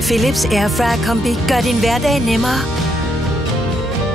Philips Airfryer Kombi gør din hverdag nemmere.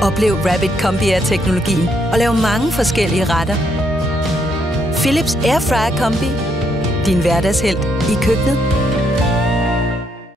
Oplev Rapid Kombi Air-teknologien og lav mange forskellige retter. Philips Airfryer Kombi. Din hverdagshelt i køkkenet